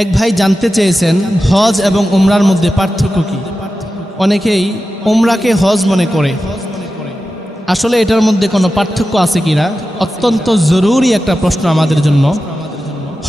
এক ভাই জানতে চেয়েছেন, হজ এবং উমরার মধ্যে পার্থক্য কি? অনেকেই উমরাকে হজ মনে করে। আসলে এটার মধ্যে কোনো পার্থক্য আছে কিনা অত্যন্ত জরুরি একটা প্রশ্ন আমাদের জন্য।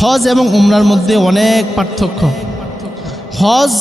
হজ এবং উমরার মধ্যে অনেক পার্থক্য। হজ,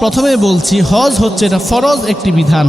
প্রথমে বলছি, হজ হচ্ছে এটা ফরজ একটি বিধান।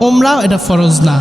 উমরা এটা ফরজ না।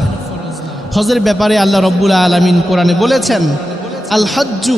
হজের ব্যাপারে আল্লাহ রব্বুল আলমিন কোরআনে বলেছেন আল হজ্জু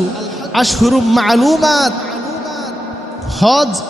আশহুরুম মালুমাত। হজ,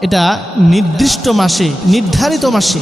এটা নির্দিষ্ট মাসে, নির্ধারিত মাসে।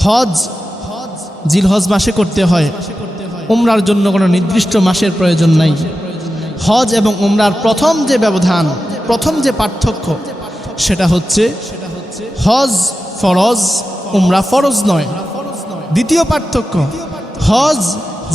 হজ জিল হজ মাসে করতে হয়। উমরার জন্য কোনো নির্দিষ্ট মাসের প্রয়োজন নাই। হজ এবং উমরার প্রথম যে ব্যবধান, প্রথম যে পার্থক্য, সেটা হচ্ছে হজ ফরজ, উমরা ফরজ নয়। দ্বিতীয় পার্থক্য, হজ,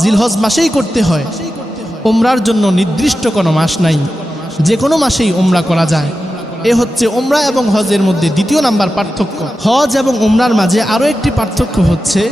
জিলহজ মাসেই করতে হয়। উমরার জন্য নির্দিষ্ট কোনো মাস নাই। যে কোনো মাসেই উমরা করা যায়। এ হচ্ছে উমরা এবং হজের মধ্যে দ্বিতীয় নাম্বার পার্থক্য। হজ এবং উমরার মাঝে আরও একটি পার্থক্য হচ্ছে,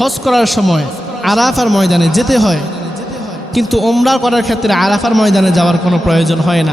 হজ করার সময় আরাফার ময়দানে যেতে হয়। কিন্তু উমরা করার ক্ষেত্রে আরাফার ময়দানে যাওয়ার কোনো প্রয়োজন হয় না।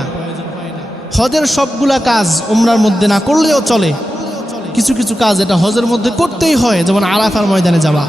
হজের সবগুলা কাজ উমরার মধ্যে না করলেও চলে। কিছু কিছু কাজ এটা হজের মধ্যে করতেই হয়, যেমন আরাফার ময়দানে যাওয়া।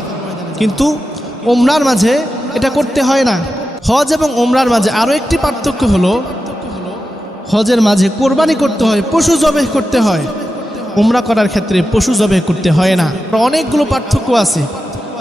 কিন্তু ওমরার মাঝে এটা করতে হয় না। হজ এবং ওমরার মাঝে আরও একটি পার্থক্য হলো হজের মাঝে কোরবানি করতে হয়, পশু জবে করতে হয়। উমরা করার ক্ষেত্রে পশু জবে করতে হয় না। অনেকগুলো পার্থক্য আছে।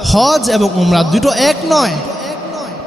হজ এবং উমরা দুটো এক নয়।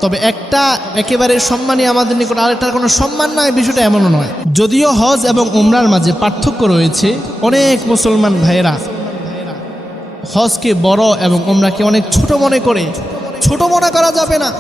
তবে একটা একেবারে সম্মানই আমাদের নিকট আরেকটার কোনো সম্মান নয় বিষয়টা এমনও নয়। যদিও হজ এবং উমরার মাঝে পার্থক্য রয়েছে অনেক মুসলমান ভাইয়েরা। হজকে বড় এবং উমরাকে অনেক ছোট মনে করে। ছোট মনে করা যাবে না।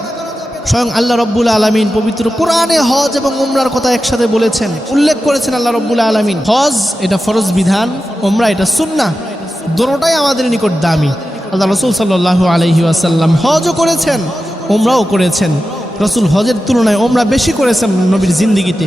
স্বয়ং আল্লাহ রব্বুল আলমিন পবিত্র কোরআনে হজ এবং উমরার কথা একসাথে বলেছেন। উল্লেখ করেছেন আল্লাহ রব্বুল আলমিন। হজ এটা ফরজ বিধান, উমরা এটা সুন্না দোনোটাই আমাদের নিকট দামি। আল্লাহ রসুল সাল্লাহ আলহি আসাল্লাম হজও করেছেন ওমরাও করেছেন। রসুল হজের তুলনায় ওমরা বেশি করেছেন নবীর জিন্দিগিতে।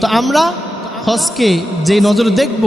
তো আমরা হজকে যে নজরে দেখব,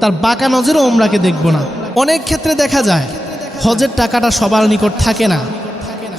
তার বাঁকা নজরেও ওমরাকে দেখব না। অনেক ক্ষেত্রে দেখা যায়, হজের টাকাটা সবার নিকট থাকে না।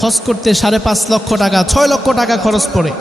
হজ করতে সাড়ে পাঁচ লক্ষ টাকা, ছয় লক্ষ টাকা খরচ পড়ে।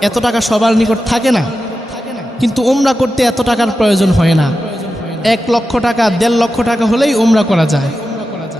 এত টাকা সবার নিকট থাকে না। কিন্তু ওমরা করতে এত টাকার প্রয়োজন হয় না। এক লক্ষ টাকা, দেড় লক্ষ টাকা হলেই ওমরা করা যায়।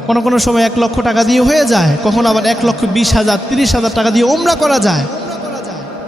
কোনো কোনো সময় এক লক্ষ টাকা দিয়ে হয়ে যায়, কখনো আবার এক লক্ষ বিশ হাজার, তিরিশ হাজার টাকা দিয়ে ওমরা করা যায়।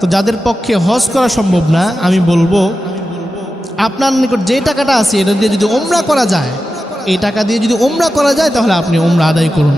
তো যাদের পক্ষে হজ করা সম্ভব না, আমি বলব, আপনার নিকট যে টাকাটা আছে, এটা দিয়ে যদি ওমরা করা যায়, এই টাকা দিয়ে যদি ওমরা করা যায়, তাহলে আপনি ওমরা আদায় করুন।